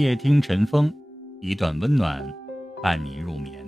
夜听晨风，一段温暖，伴您入眠。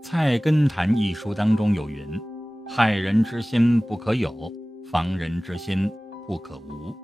《菜根谭》一书当中有云：“害人之心不可有，防人之心不可无。”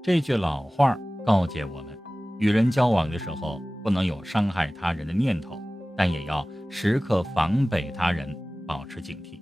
这句老话告诫我们，与人交往的时候，不能有伤害他人的念头，但也要时刻防备他人，保持警惕。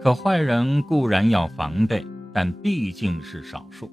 可坏人固然要防备，但毕竟是少数。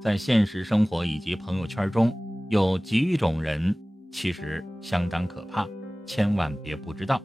在现实生活以及朋友圈中，有几种人其实相当可怕，千万别不知道。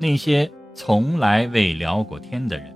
那些从来未聊过天的人，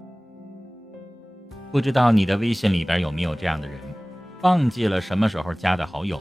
不知道你的微信里边有没有这样的人，忘记了什么时候加的好友，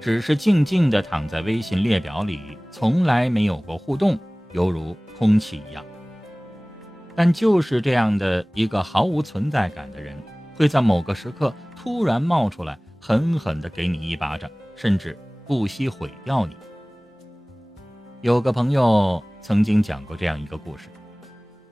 只是静静地躺在微信列表里，从来没有过互动，犹如空气一样。但就是这样的一个毫无存在感的人。会在某个时刻突然冒出来，狠狠地给你一巴掌，甚至不惜毁掉你。有个朋友曾经讲过这样一个故事：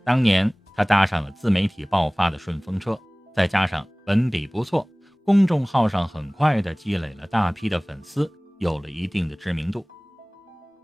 当年他搭上了自媒体爆发的顺风车，再加上文笔不错，公众号上很快的积累了大批的粉丝，有了一定的知名度。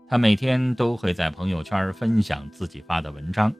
他每天都会在朋友圈分享自己发的文章，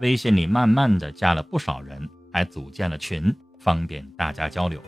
微信里慢慢的加了不少人，还组建了群。方便大家交流。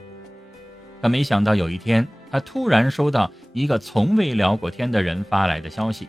可没想到有一天，他突然收到一个从未聊过天的人发来的消息，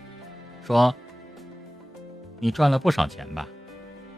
说：“你赚了不少钱吧？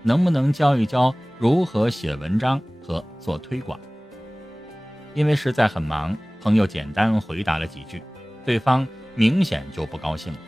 能不能教一教如何写文章和做推广？”因为实在很忙，朋友简单回答了几句，对方明显就不高兴了。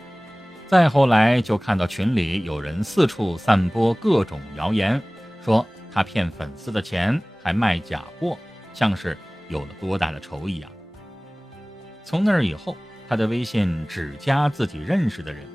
再后来，就看到群里有人四处散播各种谣言，说他骗粉丝的钱。还卖假货，像是有了多大的仇一样。从那儿以后，他的微信只加自己认识的人，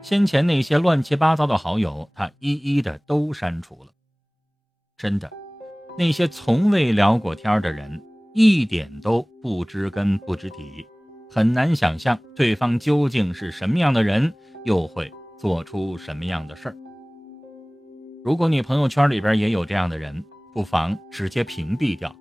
先前那些乱七八糟的好友，他一一的都删除了。真的，那些从未聊过天的人，一点都不知根不知底，很难想象对方究竟是什么样的人，又会做出什么样的事儿。如果你朋友圈里边也有这样的人，不妨直接屏蔽掉，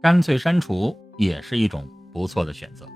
干脆删除也是一种不错的选择。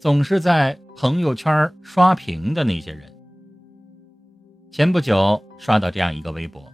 总是在朋友圈刷屏的那些人，前不久刷到这样一个微博，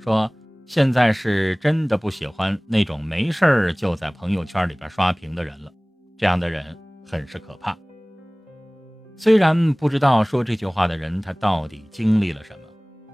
说现在是真的不喜欢那种没事儿就在朋友圈里边刷屏的人了，这样的人很是可怕。虽然不知道说这句话的人他到底经历了什么。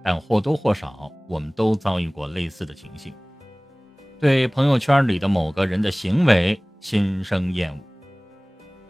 但或多或少，我们都遭遇过类似的情形，对朋友圈里的某个人的行为心生厌恶，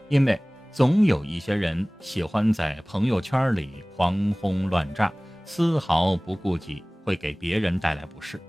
因为总有一些人喜欢在朋友圈里狂轰乱炸，丝毫不顾及会给别人带来不适。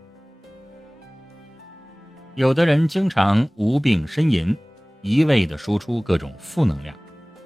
有的人经常无病呻吟，一味的输出各种负能量，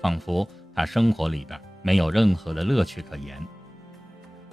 仿佛他生活里边没有任何的乐趣可言。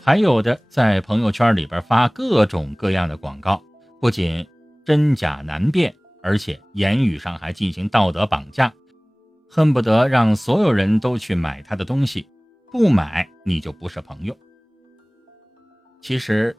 还有的在朋友圈里边发各种各样的广告，不仅真假难辨，而且言语上还进行道德绑架，恨不得让所有人都去买他的东西，不买你就不是朋友。其实，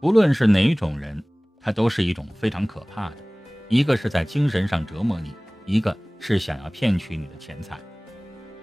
不论是哪种人，他都是一种非常可怕的，一个是在精神上折磨你，一个是想要骗取你的钱财。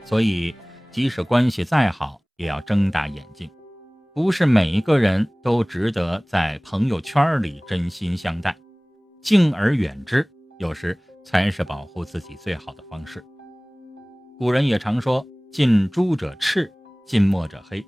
所以，即使关系再好，也要睁大眼睛。不是每一个人都值得在朋友圈里真心相待，敬而远之，有时才是保护自己最好的方式。古人也常说：“近朱者赤，近墨者黑。”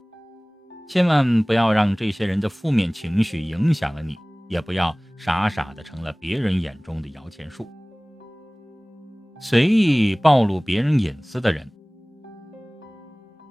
千万不要让这些人的负面情绪影响了你，也不要傻傻的成了别人眼中的摇钱树。随意暴露别人隐私的人，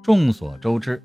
众所周知。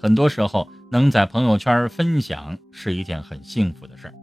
很多时候，能在朋友圈分享是一件很幸福的事儿，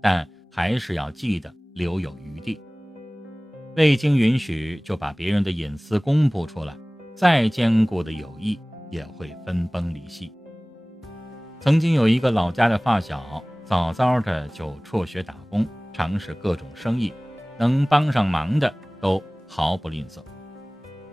但还是要记得留有余地。未经允许就把别人的隐私公布出来，再坚固的友谊也会分崩离析。曾经有一个老家的发小，早早的就辍学打工，尝试各种生意，能帮上忙的都毫不吝啬。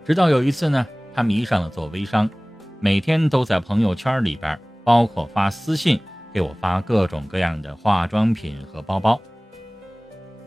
直到有一次呢，他迷上了做微商。每天都在朋友圈里边，包括发私信给我发各种各样的化妆品和包包。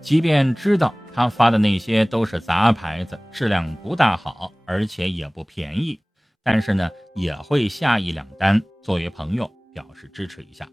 即便知道他发的那些都是杂牌子，质量不大好，而且也不便宜，但是呢，也会下一两单作为朋友表示支持一下。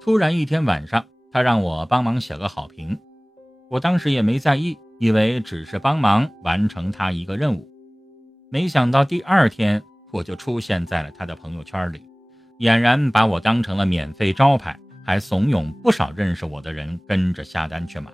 突然一天晚上，他让我帮忙写个好评，我当时也没在意，以为只是帮忙完成他一个任务。没想到第二天我就出现在了他的朋友圈里，俨然把我当成了免费招牌，还怂恿不少认识我的人跟着下单去买。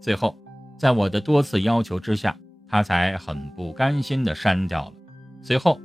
最后，在我的多次要求之下，他才很不甘心地删掉了。随后，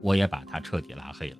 我也把他彻底拉黑了。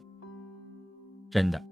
真的，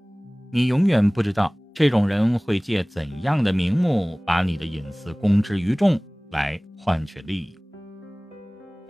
你永远不知道这种人会借怎样的名目把你的隐私公之于众，来换取利益。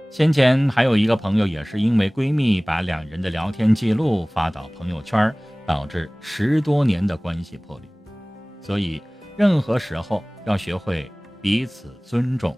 先前还有一个朋友，也是因为闺蜜把两人的聊天记录发到朋友圈，导致十多年的关系破裂。所以，任何时候要学会彼此尊重，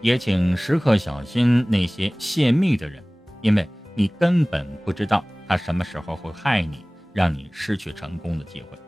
也请时刻小心那些泄密的人，因为你根本不知道他什么时候会害你，让你失去成功的机会。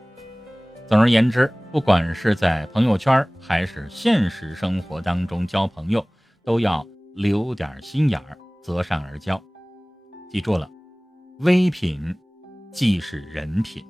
总而言之，不管是在朋友圈还是现实生活当中交朋友，都要。留点心眼儿，择善而交。记住了，微品即是人品。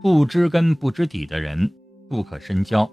不知根不知底的人不可深交，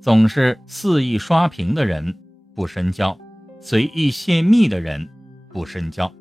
总是肆意刷屏的人不深交，随意泄密的人不深交。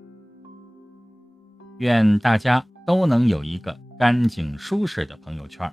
愿大家都能有一个干净舒适的朋友圈，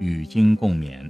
与君共勉。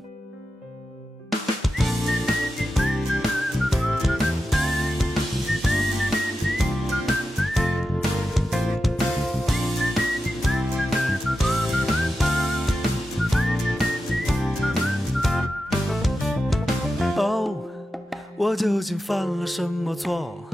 我究竟犯了什么错？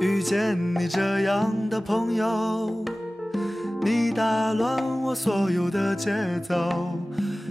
遇见你这样的朋友，你打乱我所有的节奏，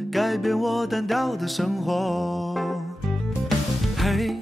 改变我单调的生活。嘿，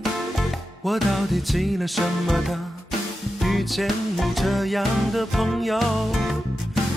我到底积了什么的？遇见你这样的朋友，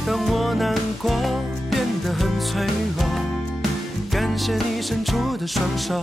当我难过变得很脆弱，感谢你伸出的双手。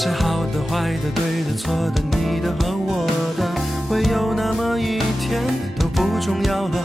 那些好的、坏的、对的、错的，你的和我的，会有那么一天。都不重要了，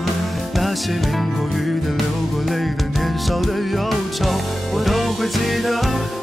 那些淋过雨的、流过泪的、年少的忧愁，我都会记得。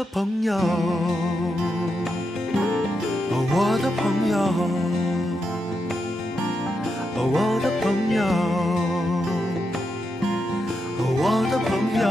的朋友，我的朋友，哦我的朋友，哦我的朋友，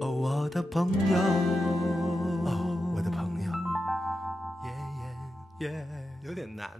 我的朋友，哦我的朋友，耶耶耶，有点难。